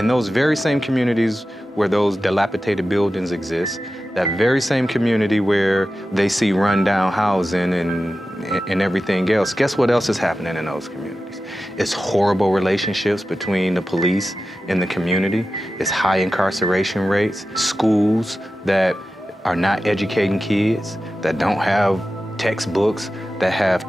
in those very same communities where those dilapidated buildings exist, that very same community where they see rundown housing and, and everything else, guess what else is happening in those communities? It's horrible relationships between the police and the community. It's high incarceration rates, schools that are not educating kids, that don't have textbooks, that have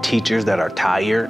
teachers that are tired,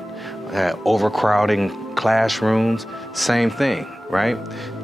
uh, overcrowding classrooms, same thing right?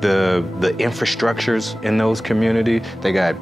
The the infrastructures in those communities, they got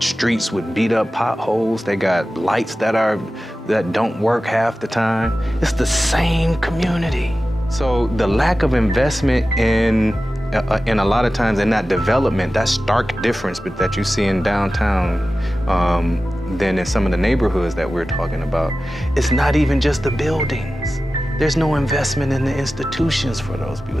streets with beat up potholes, they got lights that are that don't work half the time. It's the same community. So the lack of investment in uh, and a lot of times in that development, that stark difference that you see in downtown um, than in some of the neighborhoods that we're talking about. It's not even just the buildings. There's no investment in the institutions for those people.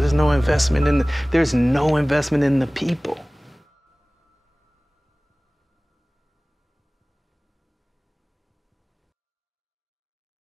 There's no investment in the, there's no investment in the people.